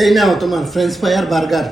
এই নাও তোমার ফ্রেঞ্চ ফ্রাই আর বার্গার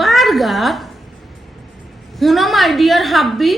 বার্গার? হুনা মাই ডিয়ার হাব্বি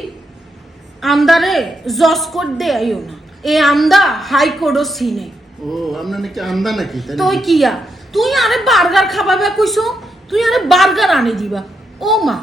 আমদারে জস কোড দে আইও না। এ আমদা হাই কোডও সিনে। ও আপনার নাকি আন্দা নাকি তুই? কিয়া তুই আরে বার্গার খাবাবে কইছো? তুই আরে বার্গার আনি দিবা। ও মা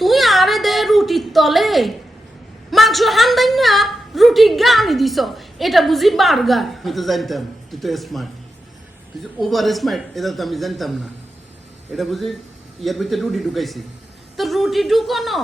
তুই আরে দে রুটির তলে। মাংস হান্দাই না রুটি গা আনি দিছ। এটা বুঝি বার্গার। আমি তো জানতাম তুই তো স্মার্ট যে ওভার স্মার্ট এটা তো আমি জানতাম না। এটা বুঝি ইয়ার ভিতরে রুটি ঢুকাইছি। তো রুটি ঢুকোনো?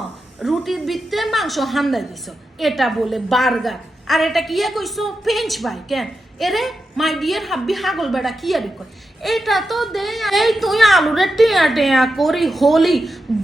রুটির ভিতরে মাংস হান্দাই দিছ। এটা বলে বার্গার। আর এটা কিয়া কইছো? ফ্রেঞ্চ ভাই কেন? এরে মাই ডিয়ার হাব্বি হাগল বেড়া, কি আর কয়? এটা তো দে, এই তুই আলুরে টেয়া টেয়া করি হোলি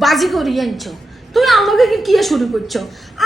বাজি করি আনছো। তুই আলুকে কি কিয়া শুরু করছ?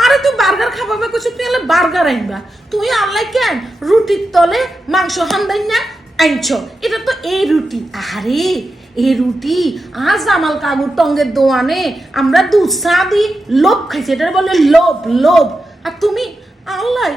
আরে তুই বার্গার খাবাবে কইছো, তুই এলে বার্গার আনবা তুই আনলাই কেন? রুটির তলে মাংস হান্দাই না আনছো। এটা তো রুটি। আরে এই রুটি। জামাল কাকুর টঙ্গের দোয়ানে আমরা দুধ চা দি লোভ খাইছি। এটা বলে লোভ লোভ। আর তুমি, আল্লাহ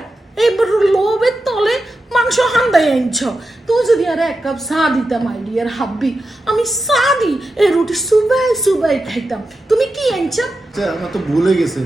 ব- লোভের তলে মাংস হান্দাই আনছ। তুই যদি আর এক কাপ চা দিতাম আইডিয়ার হাব্বি, আমি চা দি, এই রুটি সুবাই সুবাই খাইতাম। তুমি কি আনছ? আমার তো ভুলে গেছে।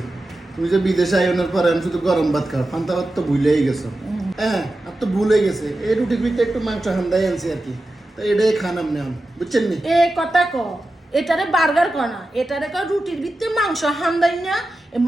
তুমি যে বিদেশে আইনের পরে আমি শুধু গরম ভাত খাও ফান্তা ভাত তো ভুলেই গেছো। হ্যাঁ আর তো ভুলে গেছে। এই রুটির ভিতরে একটু মাংস হান্দাই আনছি আর কি। তো এটাই বুঝছেন নি? এ কথা ক এটারে বার্গার না এটারে রুটির ভিতরে মাংস হান্দাই না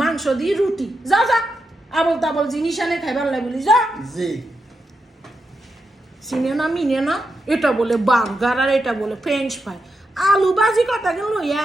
মাংস দিয়ে রুটি। যা যা আবল তাবল জিনিস আনে খাইবার লাই বলি যা জি। চিনে না মিনে না এটা বলে বার্গার আর এটা বলে ফ্রেঞ্চ ফ্রাই আলু ভাজি কথা কেন লইয়া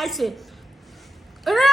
এরা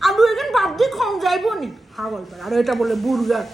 আলু এখানে ভাব দিয়ে কম যাইব নি? হাগল আর এটা বলে বুর্গার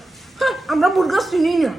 আমরা বুর্গার চিনি না।